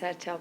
Serçe.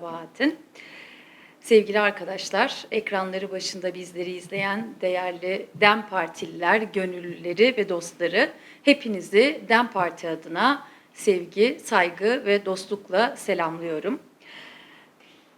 Sevgili arkadaşlar, ekranları başında bizleri izleyen değerli DEM Partililer, gönüllüleri ve dostları, hepinizi DEM Parti adına sevgi, saygı ve dostlukla selamlıyorum.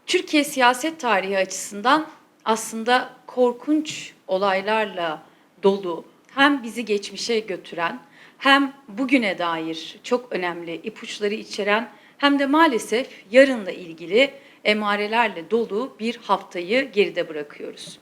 Türkiye siyaset tarihi açısından aslında korkunç olaylarla dolu, hem bizi geçmişe götüren, hem bugüne dair çok önemli ipuçları içeren hem de maalesef yarınla ilgili emarelerle dolu bir haftayı geride bırakıyoruz.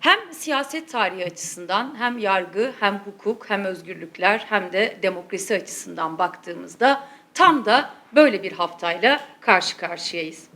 Hem siyaset tarihi açısından hem yargı hem hukuk hem özgürlükler hem de demokrasi açısından baktığımızda tam da böyle bir haftayla karşı karşıyayız.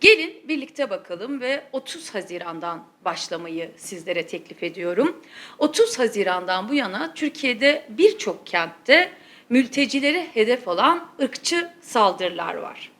Gelin birlikte bakalım ve 30 Haziran'dan başlamayı sizlere teklif ediyorum. 30 Haziran'dan bu yana Türkiye'de birçok kentte mültecilere hedef alan ırkçı saldırılar var.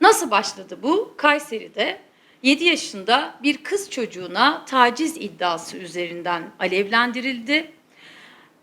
Nasıl başladı bu? Kayseri'de 7 yaşında bir kız çocuğuna taciz iddiası üzerinden alevlendirildi.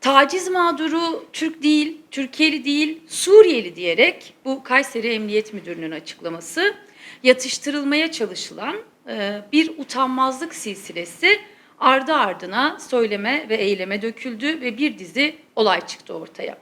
Taciz mağduru Türk değil, Türkiye'li değil, Suriyeli diyerek bu Kayseri Emniyet Müdürü'nün açıklaması yatıştırılmaya çalışılan e, bir utanmazlık silsilesi ardı ardına söyleme ve eyleme döküldü ve bir dizi olay çıktı ortaya.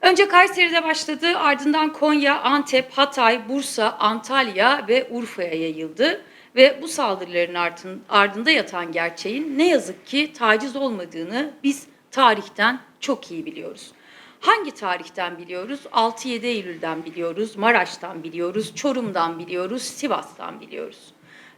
Önce Kayseri'de başladı, ardından Konya, Antep, Hatay, Bursa, Antalya ve Urfa'ya yayıldı. Ve bu saldırıların ardında yatan gerçeğin ne yazık ki taciz olmadığını biz tarihten çok iyi biliyoruz. Hangi tarihten biliyoruz? 6-7 Eylül'den biliyoruz, Maraş'tan biliyoruz, Çorum'dan biliyoruz, Sivas'tan biliyoruz.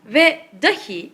Ve dahi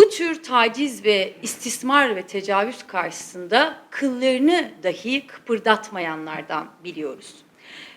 bu tür taciz ve istismar ve tecavüz karşısında kıllarını dahi kıpırdatmayanlardan biliyoruz.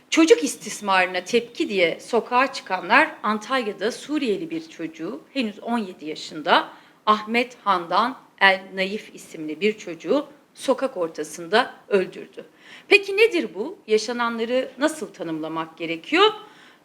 Çocuk istismarına tepki diye sokağa çıkanlar Antalya'da Suriyeli bir çocuğu henüz 17 yaşında Ahmet Handan El Naif isimli bir çocuğu sokak ortasında öldürdü. Peki nedir bu? Yaşananları nasıl tanımlamak gerekiyor?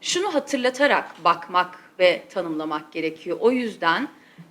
Şunu hatırlatarak bakmak ve tanımlamak gerekiyor. O yüzden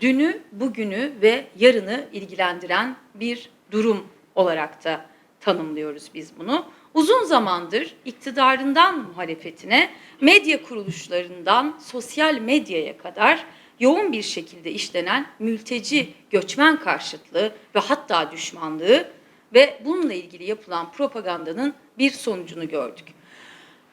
dünü, bugünü ve yarını ilgilendiren bir durum olarak da tanımlıyoruz biz bunu. Uzun zamandır iktidarından muhalefetine, medya kuruluşlarından sosyal medyaya kadar yoğun bir şekilde işlenen mülteci göçmen karşıtlığı ve hatta düşmanlığı ve bununla ilgili yapılan propagandanın bir sonucunu gördük.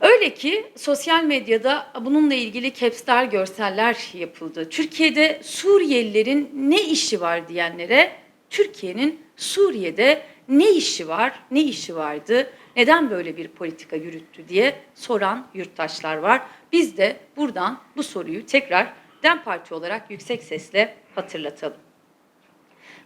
Öyle ki sosyal medyada bununla ilgili capsler, görseller yapıldı. Türkiye'de Suriyelilerin ne işi var diyenlere Türkiye'nin Suriye'de ne işi var, ne işi vardı, neden böyle bir politika yürüttü diye soran yurttaşlar var. Biz de buradan bu soruyu tekrar DEM Parti olarak yüksek sesle hatırlatalım.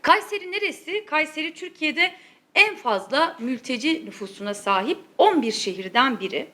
Kayseri neresi? Kayseri Türkiye'de en fazla mülteci nüfusuna sahip 11 şehirden biri.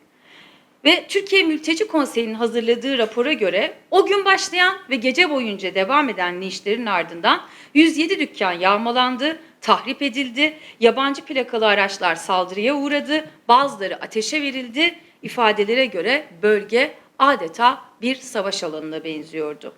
Ve Türkiye Mülteci Konseyi'nin hazırladığı rapora göre o gün başlayan ve gece boyunca devam eden linçlerin ardından 107 dükkan yağmalandı, tahrip edildi, yabancı plakalı araçlar saldırıya uğradı, bazıları ateşe verildi. İfadelere göre bölge adeta bir savaş alanına benziyordu.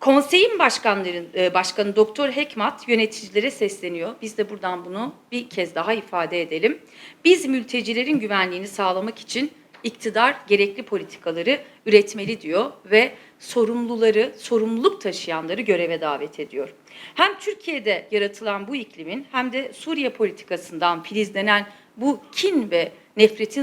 Konseyin başkanların e, başkanı Doktor Hekmat yöneticilere sesleniyor. Biz de buradan bunu bir kez daha ifade edelim. Biz mültecilerin güvenliğini sağlamak için iktidar gerekli politikaları üretmeli diyor ve sorumluları, sorumluluk taşıyanları göreve davet ediyor. Hem Türkiye'de yaratılan bu iklimin hem de Suriye politikasından filizlenen bu kin ve nefretin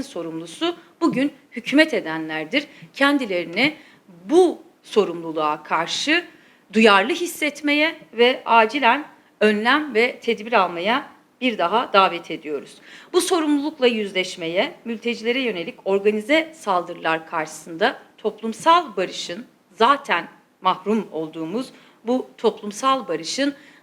sorumlusu bugün hükümet edenlerdir. Kendilerini bu sorumluluğa karşı duyarlı hissetmeye ve acilen önlem ve tedbir almaya bir daha davet ediyoruz. Bu sorumlulukla yüzleşmeye, mültecilere yönelik organize saldırılar karşısında toplumsal barışın zaten mahrum olduğumuz bu toplumsal barışın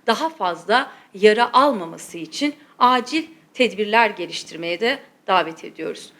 daha fazla yara almaması için acil tedbirler geliştirmeye de davet ediyoruz.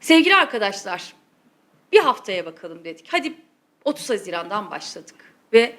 Sevgili arkadaşlar, bir haftaya bakalım dedik. Hadi 30 Haziran'dan başladık ve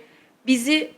bizi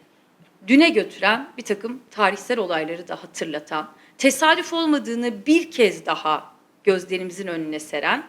düne götüren bir takım tarihsel olayları da hatırlatan, tesadüf olmadığını bir kez daha gözlerimizin önüne seren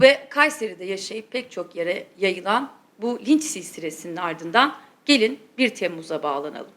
ve Kayseri'de yaşayıp pek çok yere yayılan bu linç silsilesinin ardından gelin 1 Temmuz'a bağlanalım.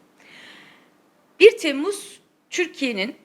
1 Temmuz Türkiye'nin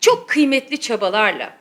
çok kıymetli çabalarla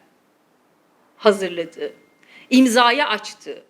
hazırladığı, imzaya açtığı,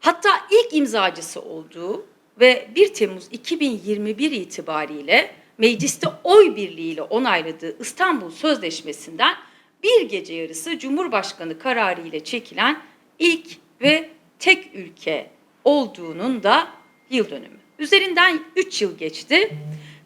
hatta ilk imzacısı olduğu ve 1 Temmuz 2021 itibariyle mecliste oy birliğiyle onayladığı İstanbul Sözleşmesi'nden bir gece yarısı Cumhurbaşkanı kararı ile çekilen ilk ve tek ülke olduğunun da yıl dönümü. Üzerinden 3 yıl geçti.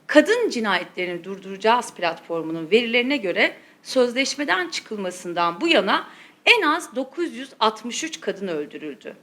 Kadın cinayetlerini durduracağız platformunun verilerine göre sözleşmeden çıkılmasından bu yana en az 963 kadın öldürüldü.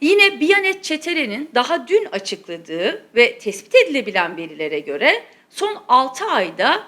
Yine Biyanet Çetere'nin daha dün açıkladığı ve tespit edilebilen verilere göre son 6 ayda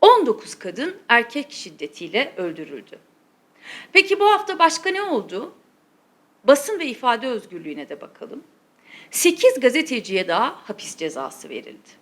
19 kadın erkek şiddetiyle öldürüldü. Peki bu hafta başka ne oldu? Basın ve ifade özgürlüğüne de bakalım. 8 gazeteciye daha hapis cezası verildi.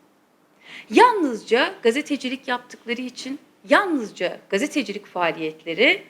Yalnızca gazetecilik yaptıkları için yalnızca gazetecilik faaliyetleri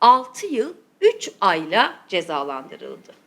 6 yıl 3 ayla cezalandırıldı.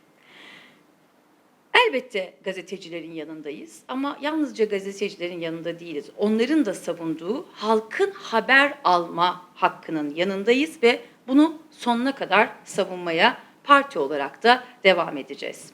Elbette gazetecilerin yanındayız ama yalnızca gazetecilerin yanında değiliz. Onların da savunduğu halkın haber alma hakkının yanındayız ve bunu sonuna kadar savunmaya parti olarak da devam edeceğiz.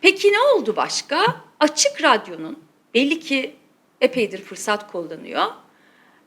Peki ne oldu başka? Açık Radyo'nun belli ki epeydir fırsat kullanıyor.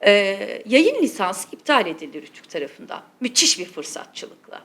Ee, yayın lisansı iptal edildi Rütük tarafından. Müthiş bir fırsatçılıkla.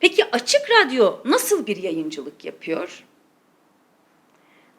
Peki Açık Radyo nasıl bir yayıncılık yapıyor?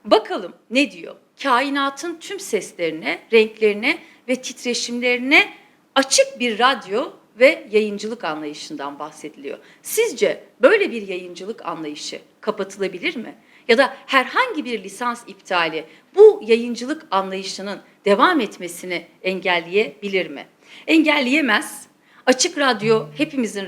Bakalım ne diyor? Kainatın tüm seslerine, renklerine ve titreşimlerine açık bir radyo ve yayıncılık anlayışından bahsediliyor. Sizce böyle bir yayıncılık anlayışı kapatılabilir mi? Ya da herhangi bir lisans iptali bu yayıncılık anlayışının devam etmesini engelleyebilir mi? Engelleyemez. Açık radyo hepimizin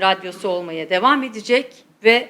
radyosu olmaya devam edecek ve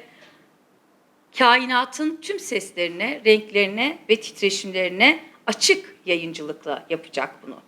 kainatın tüm seslerine, renklerine ve titreşimlerine açık yayıncılıkla yapacak bunu.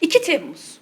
2 Temmuz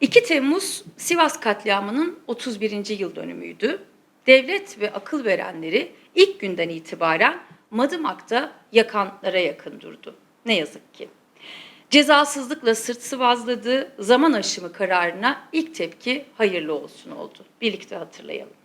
2 Temmuz Sivas katliamının 31. yıl dönümüydü. Devlet ve akıl verenleri ilk günden itibaren Madımak'ta yakanlara yakın durdu. Ne yazık ki. Cezasızlıkla sırt sıvazladığı zaman aşımı kararına ilk tepki hayırlı olsun oldu. Birlikte hatırlayalım.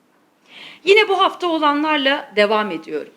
Yine bu hafta olanlarla devam ediyorum.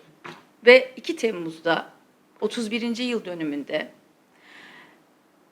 Ve 2 Temmuz'da 31. yıl dönümünde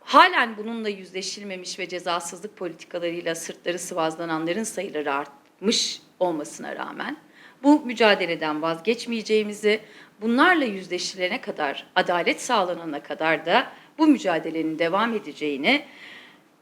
halen bununla yüzleşilmemiş ve cezasızlık politikalarıyla sırtları sıvazlananların sayıları artmış olmasına rağmen bu mücadeleden vazgeçmeyeceğimizi, bunlarla yüzleşilene kadar, adalet sağlanana kadar da bu mücadelenin devam edeceğini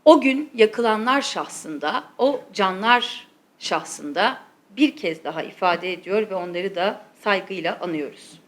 o gün yakılanlar şahsında, o canlar şahsında bir kez daha ifade ediyor ve onları da saygıyla anıyoruz.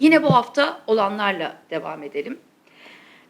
Yine bu hafta olanlarla devam edelim.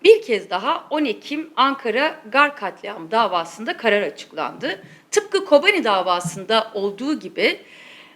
Bir kez daha 10 Ekim Ankara Gar katliamı davasında karar açıklandı. Tıpkı Kobani davasında olduğu gibi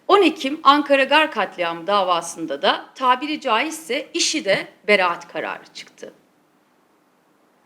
10 Ekim Ankara Gar katliamı davasında da tabiri caizse işi de beraat kararı çıktı.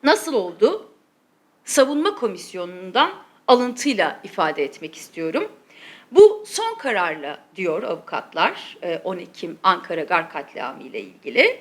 Nasıl oldu? Savunma komisyonundan alıntıyla ifade etmek istiyorum. Bu son kararla diyor avukatlar 10 Ekim Ankara Gar katliamı ile ilgili.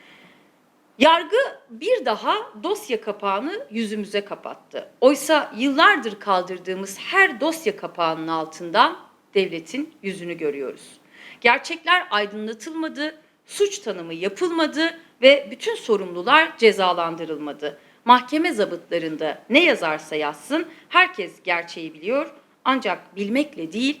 Yargı bir daha dosya kapağını yüzümüze kapattı. Oysa yıllardır kaldırdığımız her dosya kapağının altından devletin yüzünü görüyoruz. Gerçekler aydınlatılmadı, suç tanımı yapılmadı ve bütün sorumlular cezalandırılmadı. Mahkeme zabıtlarında ne yazarsa yazsın herkes gerçeği biliyor ancak bilmekle değil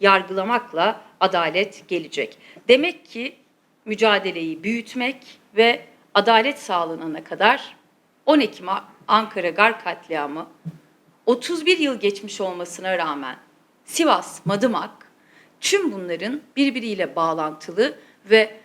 yargılamakla adalet gelecek. Demek ki mücadeleyi büyütmek ve adalet sağlanana kadar 10 Ekim Ankara Gar katliamı 31 yıl geçmiş olmasına rağmen Sivas, Madımak tüm bunların birbiriyle bağlantılı ve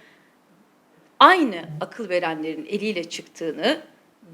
aynı akıl verenlerin eliyle çıktığını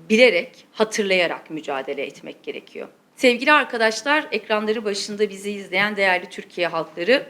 bilerek, hatırlayarak mücadele etmek gerekiyor. Sevgili arkadaşlar, ekranları başında bizi izleyen değerli Türkiye halkları,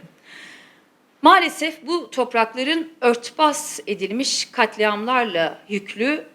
maalesef bu toprakların örtbas edilmiş katliamlarla yüklü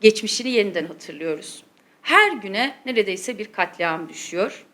geçmişini yeniden hatırlıyoruz. Her güne neredeyse bir katliam düşüyor.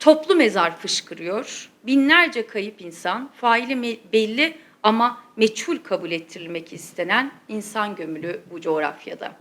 Toplu mezar fışkırıyor. Binlerce kayıp insan, faili belli ama meçhul kabul ettirilmek istenen insan gömülü bu coğrafyada.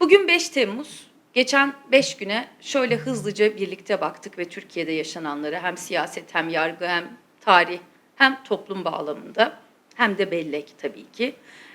Bugün 5 Temmuz geçen beş güne şöyle hızlıca birlikte baktık ve Türkiye'de yaşananları hem siyaset hem yargı hem tarih hem toplum bağlamında hem de bellek tabii ki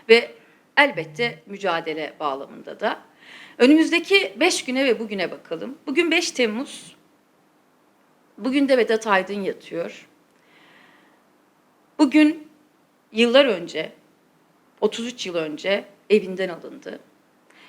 ve elbette mücadele bağlamında da. Önümüzdeki beş güne ve bugüne bakalım. Bugün 5 Temmuz. Bugün de Vedat Aydın yatıyor. Bugün yıllar önce, 33 yıl önce evinden alındı.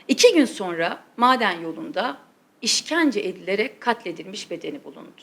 İki gün sonra maden yolunda işkence edilerek katledilmiş bedeni bulundu.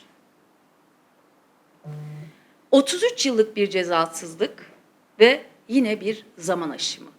33 yıllık bir cezasızlık ve yine bir zaman aşımı.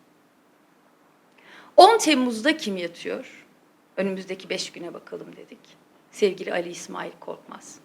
10 Temmuz'da kim yatıyor? Önümüzdeki 5 güne bakalım dedik. Sevgili Ali İsmail Korkmaz.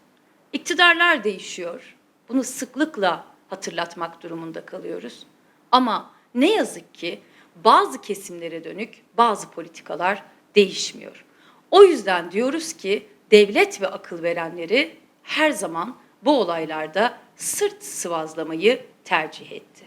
İktidarlar değişiyor. Bunu sıklıkla hatırlatmak durumunda kalıyoruz. Ama ne yazık ki bazı kesimlere dönük bazı politikalar değişmiyor. O yüzden diyoruz ki devlet ve akıl verenleri her zaman bu olaylarda sırt sıvazlamayı tercih etti.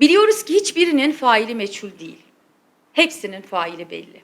Biliyoruz ki hiçbirinin faili meçhul değil. Hepsinin faili belli.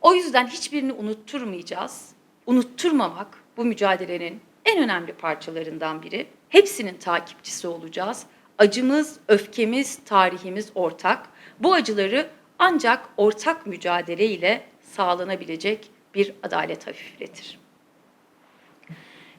O yüzden hiçbirini unutturmayacağız. Unutturmamak bu mücadelenin en önemli parçalarından biri. Hepsinin takipçisi olacağız. Acımız, öfkemiz, tarihimiz ortak. Bu acıları ancak ortak mücadele ile sağlanabilecek bir adalet hafifletir.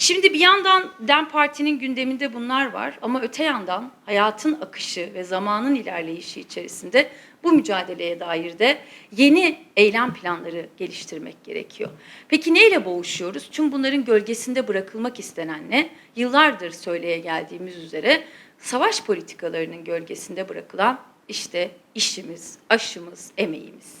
Şimdi bir yandan DEM Parti'nin gündeminde bunlar var ama öte yandan hayatın akışı ve zamanın ilerleyişi içerisinde bu mücadeleye dair de yeni eylem planları geliştirmek gerekiyor. Peki neyle boğuşuyoruz? Tüm bunların gölgesinde bırakılmak istenen ne? Yıllardır söyleye geldiğimiz üzere savaş politikalarının gölgesinde bırakılan işte işimiz, aşımız, emeğimiz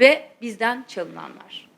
ve bizden çalınanlar.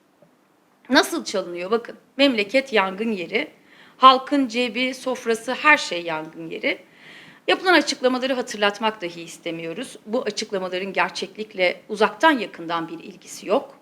Nasıl çalınıyor bakın. Memleket yangın yeri. Halkın cebi, sofrası her şey yangın yeri. Yapılan açıklamaları hatırlatmak dahi istemiyoruz. Bu açıklamaların gerçeklikle uzaktan yakından bir ilgisi yok.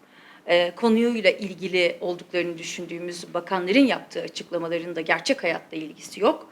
Ee, konuyla ilgili olduklarını düşündüğümüz bakanların yaptığı açıklamaların da gerçek hayatla ilgisi yok.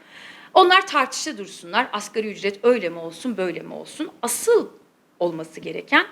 Onlar tartışta dursunlar. Asgari ücret öyle mi olsun, böyle mi olsun? Asıl olması gereken,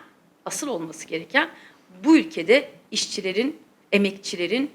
asıl olması gereken bu ülkede işçilerin emekçilerin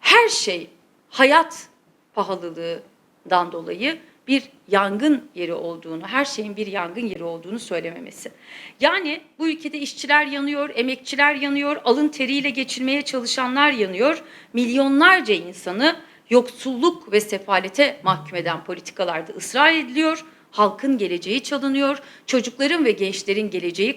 her şey hayat pahalılığından dolayı bir yangın yeri olduğunu, her şeyin bir yangın yeri olduğunu söylememesi. Yani bu ülkede işçiler yanıyor, emekçiler yanıyor, alın teriyle geçirmeye çalışanlar yanıyor. Milyonlarca insanı yoksulluk ve sefalete mahkum eden politikalarda ısrar ediliyor. Halkın geleceği çalınıyor, çocukların ve gençlerin geleceği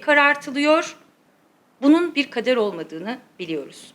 karartılıyor. Bunun bir kader olmadığını biliyoruz.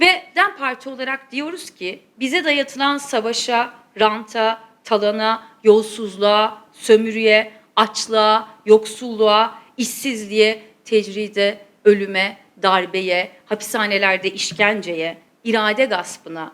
Ve DEM Parti olarak diyoruz ki bize dayatılan savaşa, ranta, talana, yolsuzluğa, sömürüye, açlığa, yoksulluğa, işsizliğe, tecride, ölüme, darbeye, hapishanelerde işkenceye, irade gaspına,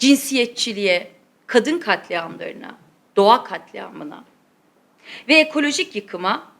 cinsiyetçiliğe, kadın katliamlarına, doğa katliamına ve ekolojik yıkıma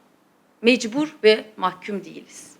mecbur ve mahkum değiliz.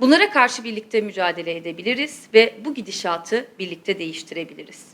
Bunlara karşı birlikte mücadele edebiliriz ve bu gidişatı birlikte değiştirebiliriz.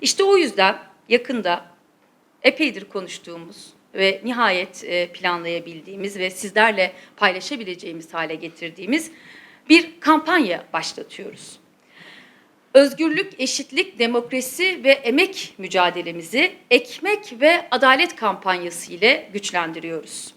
İşte o yüzden yakında epeydir konuştuğumuz ve nihayet e, planlayabildiğimiz ve sizlerle paylaşabileceğimiz hale getirdiğimiz bir kampanya başlatıyoruz. Özgürlük, eşitlik, demokrasi ve emek mücadelemizi ekmek ve adalet kampanyası ile güçlendiriyoruz.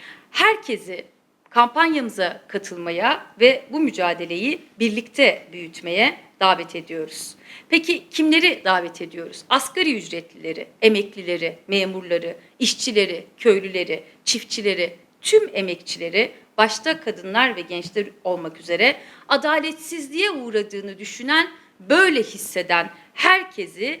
Herkesi kampanyamıza katılmaya ve bu mücadeleyi birlikte büyütmeye davet ediyoruz. Peki kimleri davet ediyoruz? Asgari ücretlileri, emeklileri, memurları, işçileri, köylüleri, çiftçileri, tüm emekçileri başta kadınlar ve gençler olmak üzere adaletsizliğe uğradığını düşünen, böyle hisseden herkesi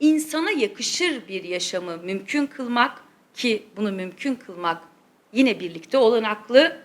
insana yakışır bir yaşamı mümkün kılmak ki bunu mümkün kılmak yine birlikte olanaklı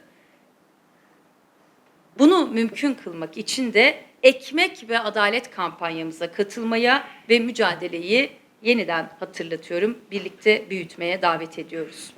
bunu mümkün kılmak için de ekmek ve adalet kampanyamıza katılmaya ve mücadeleyi yeniden hatırlatıyorum, birlikte büyütmeye davet ediyoruz.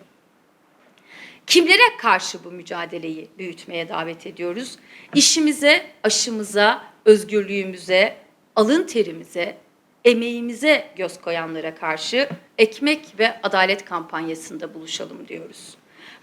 Kimlere karşı bu mücadeleyi büyütmeye davet ediyoruz? İşimize, aşımıza, özgürlüğümüze, alın terimize, emeğimize göz koyanlara karşı ekmek ve adalet kampanyasında buluşalım diyoruz.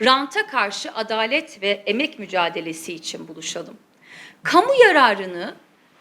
Ranta karşı adalet ve emek mücadelesi için buluşalım. kamu yararını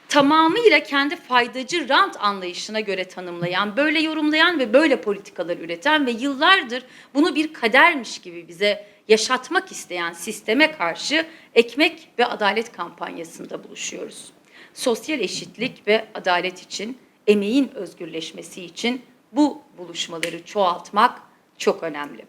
tamamıyla kendi faydacı rant anlayışına göre tanımlayan, böyle yorumlayan ve böyle politikalar üreten ve yıllardır bunu bir kadermiş gibi bize yaşatmak isteyen sisteme karşı ekmek ve adalet kampanyasında buluşuyoruz. Sosyal eşitlik ve adalet için, emeğin özgürleşmesi için bu buluşmaları çoğaltmak çok önemli.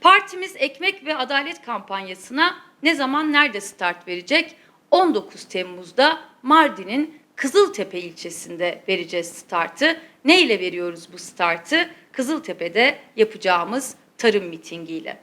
Partimiz Ekmek ve Adalet kampanyasına ne zaman nerede start verecek? 19 Temmuz'da Mardin'in Kızıltepe ilçesinde vereceğiz startı. Ne ile veriyoruz bu startı? Kızıltepe'de yapacağımız tarım mitingiyle.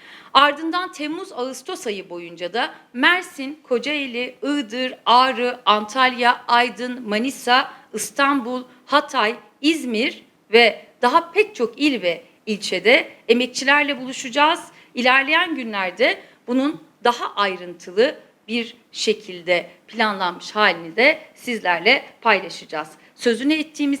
Ardından Temmuz-Ağustos ayı boyunca da Mersin, Kocaeli, Iğdır, Ağrı, Antalya, Aydın, Manisa, İstanbul, Hatay, İzmir ve daha pek çok il ve ilçede emekçilerle buluşacağız. İlerleyen günlerde bunun daha ayrıntılı bir şekilde planlanmış halini de sizlerle paylaşacağız. Sözünü ettiğimiz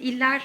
iller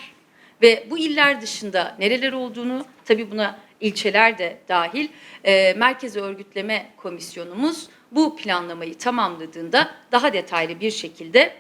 ve bu iller dışında nereler olduğunu tabii buna ilçeler de dahil e, Merkezi Örgütleme Komisyonumuz bu planlamayı tamamladığında daha detaylı bir şekilde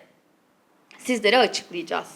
sizlere açıklayacağız.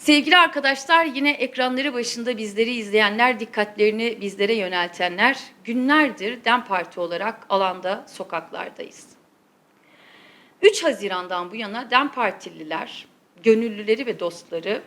Sevgili arkadaşlar yine ekranları başında bizleri izleyenler, dikkatlerini bizlere yöneltenler günlerdir DEM Parti olarak alanda sokaklardayız. 3 Haziran'dan bu yana DEM Partililer, gönüllüleri ve dostları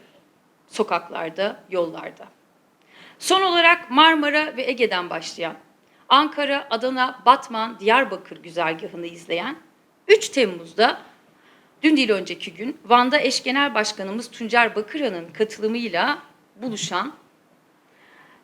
sokaklarda, yollarda. Son olarak Marmara ve Ege'den başlayan, Ankara, Adana, Batman, Diyarbakır güzergahını izleyen 3 Temmuz'da dün değil önceki gün Van'da eş genel başkanımız Tuncer Bakıran'ın katılımıyla buluşan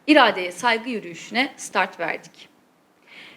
iradeye saygı yürüyüşüne start verdik.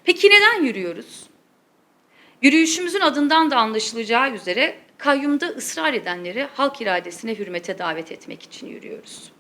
Peki neden yürüyoruz? Yürüyüşümüzün adından da anlaşılacağı üzere kayyumda ısrar edenleri halk iradesine hürmete davet etmek için yürüyoruz.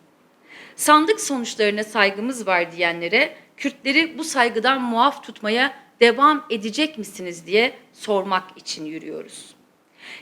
Sandık sonuçlarına saygımız var diyenlere Kürtleri bu saygıdan muaf tutmaya devam edecek misiniz diye sormak için yürüyoruz.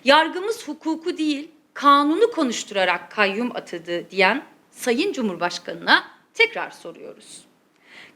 Yargımız hukuku değil, kanunu konuşturarak kayyum atadı diyen Sayın Cumhurbaşkanı'na tekrar soruyoruz.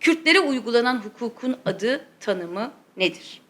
Kürtlere uygulanan hukukun adı, tanımı nedir?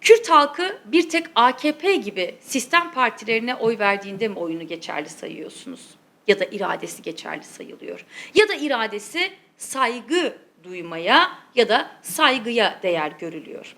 Kürt halkı bir tek AKP gibi sistem partilerine oy verdiğinde mi oyunu geçerli sayıyorsunuz? Ya da iradesi geçerli sayılıyor? Ya da iradesi saygı duymaya ya da saygıya değer görülüyor?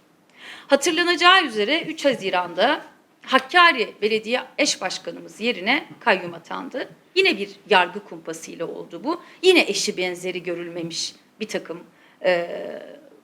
Hatırlanacağı üzere 3 Haziran'da Hakkari Belediye Eş Başkanımız yerine kayyum atandı. Yine bir yargı kumpasıyla oldu bu. Yine eşi benzeri görülmemiş bir takım e,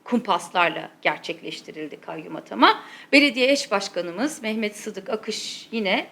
kumpaslarla gerçekleştirildi kayyum atama. Belediye eş başkanımız Mehmet Sıdık Akış yine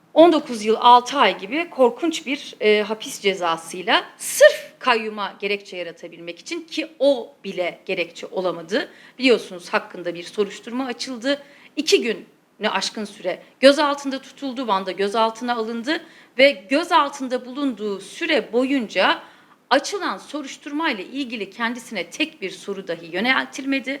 19 yıl 6 ay gibi korkunç bir e, hapis cezasıyla sırf kayyuma gerekçe yaratabilmek için ki o bile gerekçe olamadı. Biliyorsunuz hakkında bir soruşturma açıldı. İki gün ne aşkın süre gözaltında tutuldu, Van'da gözaltına alındı ve gözaltında bulunduğu süre boyunca açılan soruşturma ile ilgili kendisine tek bir soru dahi yöneltilmedi,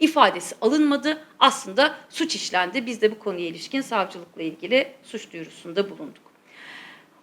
ifadesi alınmadı. Aslında suç işlendi. Biz de bu konuya ilişkin savcılıkla ilgili suç duyurusunda bulunduk.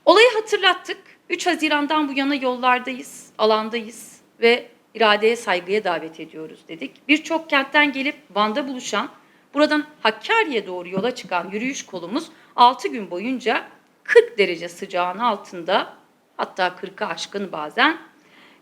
Olayı hatırlattık. 3 Haziran'dan bu yana yollardayız, alandayız ve iradeye saygıya davet ediyoruz dedik. Birçok kentten gelip Van'da buluşan, buradan Hakkari'ye doğru yola çıkan yürüyüş kolumuz 6 gün boyunca 40 derece sıcağın altında hatta 40'ı aşkın bazen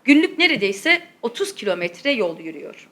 günlük neredeyse 30 kilometre yol yürüyor.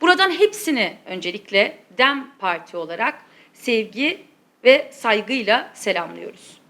Buradan hepsini öncelikle DEM Parti olarak sevgi ve saygıyla selamlıyoruz.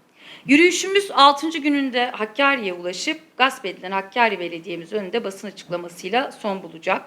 Yürüyüşümüz 6. gününde Hakkari'ye ulaşıp gasp edilen Hakkari Belediye'miz önünde basın açıklamasıyla son bulacak.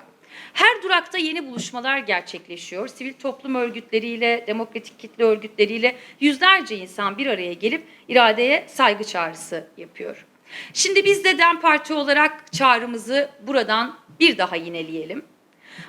Her durakta yeni buluşmalar gerçekleşiyor. Sivil toplum örgütleriyle, demokratik kitle örgütleriyle yüzlerce insan bir araya gelip iradeye saygı çağrısı yapıyor. Şimdi biz de DEM Parti olarak çağrımızı buradan bir daha yineleyelim.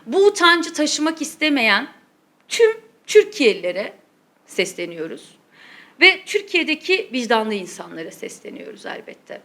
Bu utancı taşımak istemeyen tüm Türkiye'lilere sesleniyoruz. Ve Türkiye'deki vicdanlı insanlara sesleniyoruz elbette.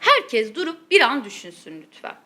Herkes durup bir an düşünsün lütfen.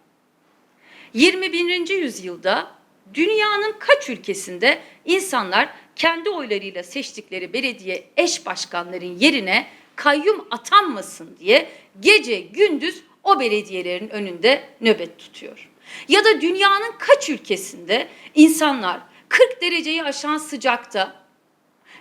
21. yüzyılda dünyanın kaç ülkesinde insanlar kendi oylarıyla seçtikleri belediye eş başkanların yerine kayyum atanmasın diye gece gündüz o belediyelerin önünde nöbet tutuyor. Ya da dünyanın kaç ülkesinde insanlar 40 dereceyi aşan sıcakta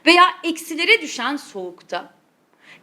veya eksilere düşen soğukta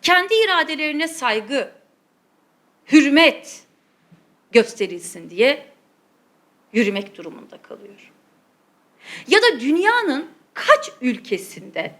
kendi iradelerine saygı, hürmet gösterilsin diye yürümek durumunda kalıyor. Ya da dünyanın kaç ülkesinde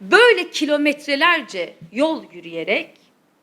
böyle kilometrelerce yol yürüyerek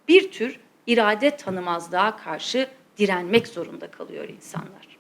bir tür irade tanımazlığa karşı direnmek zorunda kalıyor insanlar.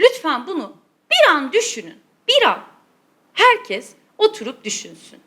Lütfen bunu bir an düşünün. Bir an. Herkes oturup düşünsün.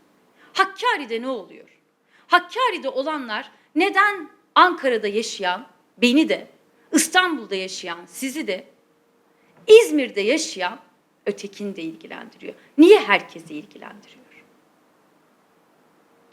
Hakkari'de ne oluyor? Hakkari'de olanlar neden Ankara'da yaşayan beni de, İstanbul'da yaşayan sizi de, İzmir'de yaşayan ötekini de ilgilendiriyor. Niye herkesi ilgilendiriyor?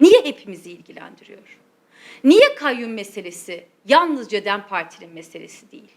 Niye hepimizi ilgilendiriyor? Niye kayyum meselesi yalnızca DEM Parti'nin meselesi değil?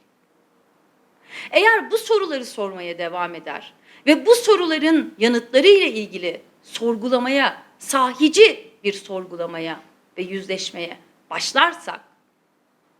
Eğer bu soruları sormaya devam eder ve bu soruların yanıtları ile ilgili sorgulamaya, sahici bir sorgulamaya ve yüzleşmeye başlarsak,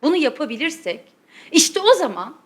bunu yapabilirsek, işte o zaman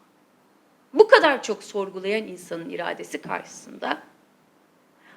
bu kadar çok sorgulayan insanın iradesi karşısında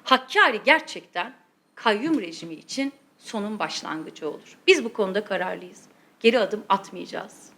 Hakkari gerçekten kayyum rejimi için sonun başlangıcı olur. Biz bu konuda kararlıyız. Geri adım atmayacağız.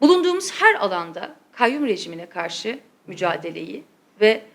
Bulunduğumuz her alanda kayyum rejimine karşı mücadeleyi ve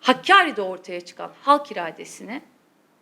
Hakkari'de ortaya çıkan halk iradesini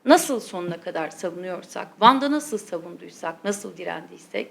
nasıl sonuna kadar savunuyorsak, Van'da nasıl savunduysak, nasıl direndiysek,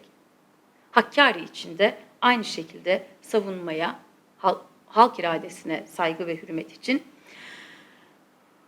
Hakkari için de aynı şekilde savunmaya, halk iradesine saygı ve hürmet için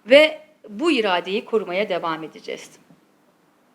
ve bu iradeyi korumaya devam edeceğiz.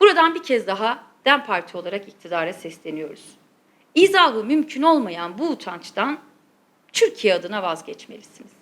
Buradan bir kez daha DEM Parti olarak iktidara sesleniyoruz. İzahı mümkün olmayan bu utançtan Türkiye adına vazgeçmelisiniz.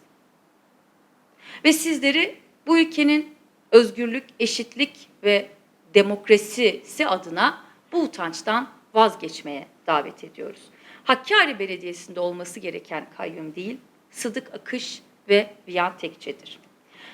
Ve sizleri bu ülkenin özgürlük, eşitlik ve demokrasisi adına bu utançtan vazgeçmeye davet ediyoruz. Hakkari Belediyesi'nde olması gereken kayyum değil, Sıdık Akış ve Viyan Tekçe'dir.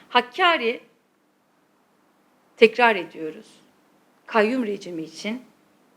Hakkari, tekrar ediyoruz, kayyum rejimi için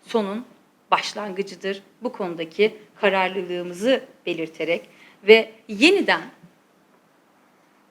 sonun başlangıcıdır. Bu konudaki kararlılığımızı belirterek ve yeniden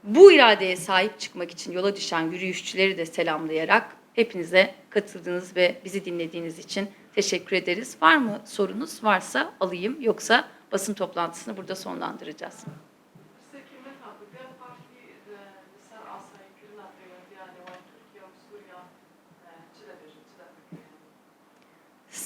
bu iradeye sahip çıkmak için yola düşen yürüyüşçüleri de selamlayarak hepinize katıldığınız ve bizi dinlediğiniz için teşekkür ederiz. Var mı sorunuz? Varsa alayım yoksa basın toplantısını burada sonlandıracağız.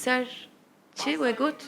Ser çi ve got?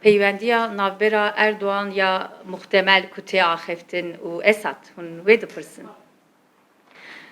Peyvendiya navbera Erdoğan ya muhtemel kuteye axeftin u Esad hun ve dipirsin.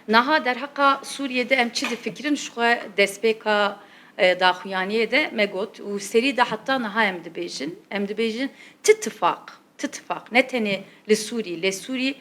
Naha der haka Suriye'de em çi fikrin şu despeka daxuyaniye de megot u seri de hatta naha em dibêjin em dibêjin tittifak tittifak ne teni li Suri li Suri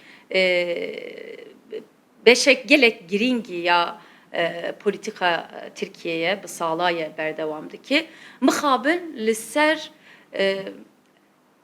beşek gelek giringi ya e, politika Türkiye'ye bu sağlaya berdevamdı ki mıxabın li ser e,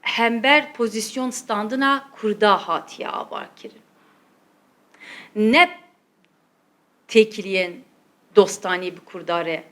hember pozisyon standına kurda hatiye avar. Ne tekiliyen dostani bir kurdare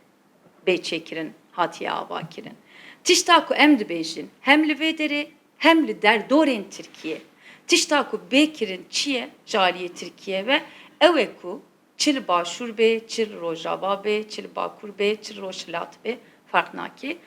beyçekirin hatiye avar kirin. Tiştaku em dibêjin hem li vederi hem li der doren Türkiye. Tiştaku bekirin çiye jaliye Türkiye ve eveku çil başur be, çil rojava be, çil bakur be, çil roşlat be farknaki.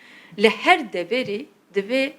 Le her deveri dve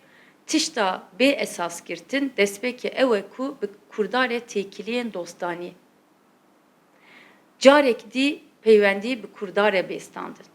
tişta be esas girtin despeki eveku bi kurdare tekiliyen dostani. Carek di peyvendi bi kurdare bestandın.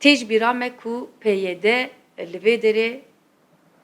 Tecbirame ku peyede livedere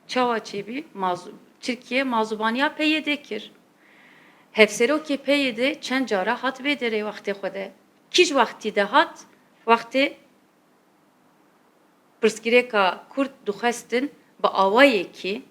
çava çebi mazu Türkiye mazubaniya peyedekir. Hevsero ki peyede çend cara hat vedere vakti xode. Kiş vakti de hat vakti Pırskireka Kurt duxestin bi awayê ki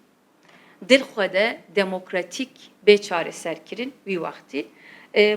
dil xwe de demokratîk bêçareser kirin wî wextî.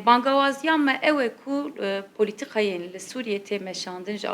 Bangawaziyan me ew e ku polîtikayên li Sûriye tê meşandin ji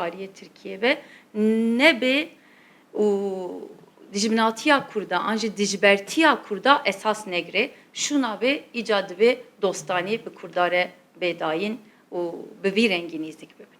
dijminatiya kurda, anji dijbertiya kurda esas negre, şuna ve icadı ve dostani ve kurdare bedayin o bevi rengini izdik bebin.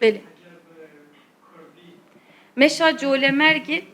Beli. Meşa cole mergi,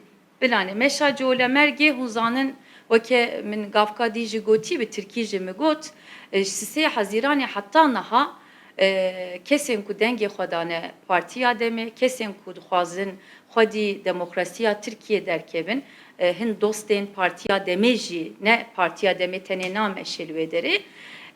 bilane meşa cole mergi huzanın vake min gafka diji goti ve Türkiye mi got, e, sise hazirani hatta naha ee, kesên ku dengê xwe dane partiya demê kesên ku dixwazin xwedî demokrasiya Tirkiye derkevin. Ee, hin dostên partiya demê jî ne partiya demê tenê name şelwêderê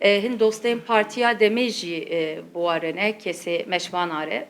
ee, hin dostên partiya demê jî e, buware ne kesê meşvanare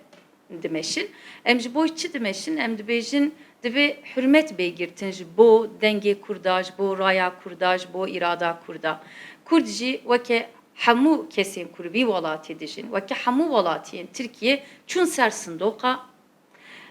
dimeşin. Em ji bo çi dimeşin? Em dibêjin dibe hürmet beygirtin ji bo dengê kurda bo raya kurda bo irada kurda. Kurd jî weke hemû kesên Kurd vî welatê dijin. Weke hemû welatiyên Tirkiye çûn ser sindoqa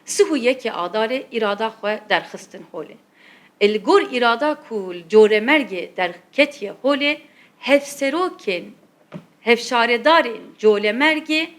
sihu yekê adarê irada xwe derxistin holê. El gor irada ku li coremergê derketiye holê hevserokên hevşaredarên colemergê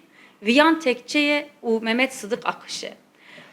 Viyan Tekçe'ye u Mehmet Sıdık Akış'e.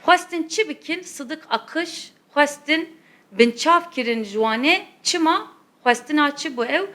Xwestin çi bikin Sıdık Akış, xwestin binçav kirin jwane çima, xwestin a çi bu ev,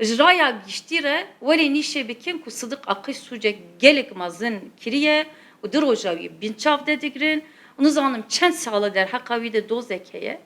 Jiraya giştire weli nişe bikin ku Sıdık Akış sucek gelek mazın kiriye u dir rojavi binçav dedigrin, onu zanım çend sağla der hakavi de dozekeye.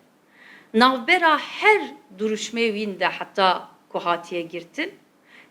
Navbera her duruşmaya vinde hatta kuhatiye girtin.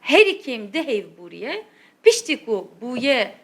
Her ikim de hev buriye. Pişti ku buye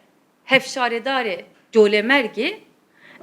hevşaredare colemergi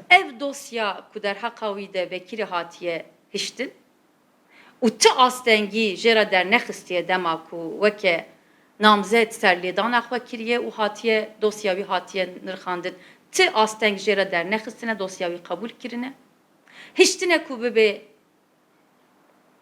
ev dosya ku der hakavi de vekili hatiye hiştin. U ti astengi jera der nexistiye dema ku veke namzet serlêdana xwe kiriye û hatiye dosya wî hatiye nirxandin. Ti asteng jêra dernexistine dosya wî qebûl kirine? Hiştine ku bibe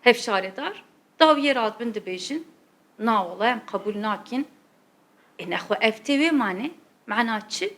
hevşaredar dawiye radbin dibêjin na wala em qebûl nakin. E nexwe ev tê wê mane? Mena çi?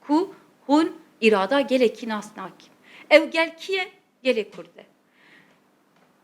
Ku hûn îrada gelekî nas nakin. Ev gel kiye gelê Kurd e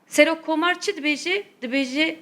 Serok Komar çi dibêje dibêje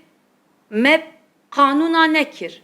me kanûna nekir.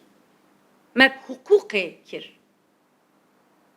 Me hukukê kir.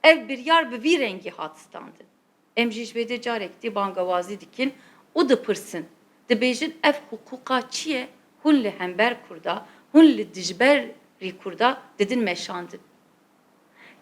Ev biryar bi vî rengî hat standin em jî ji vê de carek dî bangawazî dikin û dipirsin dibêjin ev hukuka çi ye li hember Kurda hûn li dijberî Kurda didin meşandin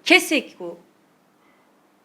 kesek ku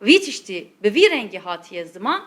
vî tiştî bi vî rengî hatiye ziman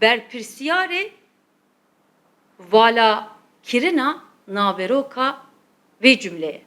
berpirsiyarê vala kirina naveroka ve cümleye.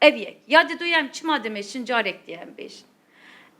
Ev yek. Ya de doyam çima demeşin carek diyen beş.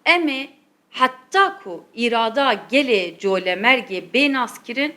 Eme hatta ku irada gele cole merge ben askirin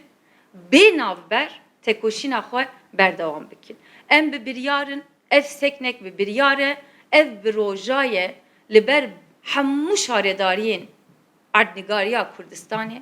ben avber tekoşina xwe berdevam bikin. Em bi bir yarın ev seknek bi bir yare ev bir rojaye liber hemû şaredariyên Erdnigariya Kurdistanê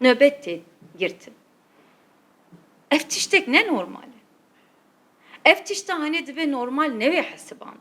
nöbet tê girtin. Ne? Ev tişte hani dibe normal ne ve hesiband?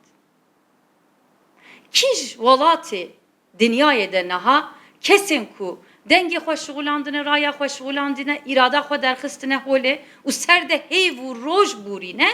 Kij valati dünyaya de naha kesin ku dengi xwe şigulandine, raya xwe şigulandine, irada xwe derxistine hole û ser de heyv û roj bûrîne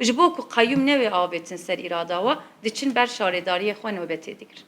ji ku qayyum newê avêtin ser irada we diçin ber şaredariyê xwe nöbetê dikirin.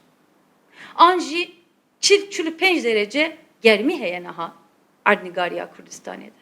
An jî çil pênc derece germî heye niha Erdnigariya Kurdistanê de.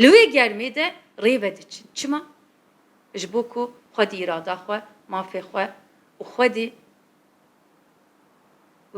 Li wê germê de rêve diçin. Çima? Ji bo ku xwedî irada xwe, mafê xwe û xwedî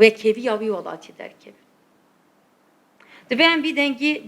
wekêviya wî welatî derkevin. Divê em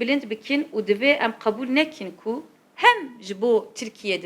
bilind bikin û divê em qebûl nekin ku hem ji bo Tirkiye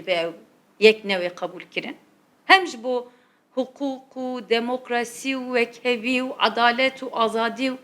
yek newê qebûl kirin, hem ji bo hukuk û demokrasî û adalet û azadî û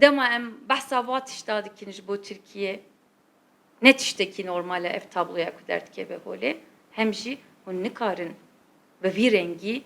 dema em behsa va tişta dikin ji bo Tirkiye ne tiştekî normale ev tabloya ku derdikeve holê hem jî hûn bi vî rengî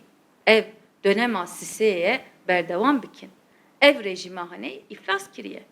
ev dönema siseyê berdevam bikin. Ev rejime hani iflas kiriye.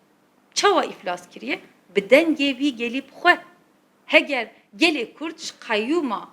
Çawa iflas kiriye bi dengê gelîb xwe heger gelê Kurd ji qayyûma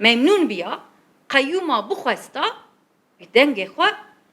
memnûn biya qayyûma bixwesta bi dengê xwe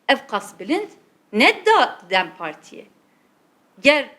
ev qas bilind ne da dem partiye. Ger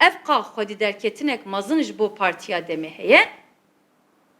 ev qa xwedî derketinek mezin ji bo partiya demê heye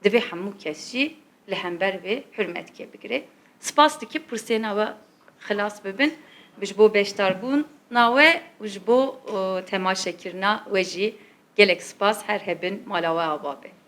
divê hemû kes jî li hember vê hürmetke bigire. Spas dikip pirsêna we xilas bibin ji bo beşdarbûn nawe û ji bo temaşekirina we jî gelek spas her hebin mala we.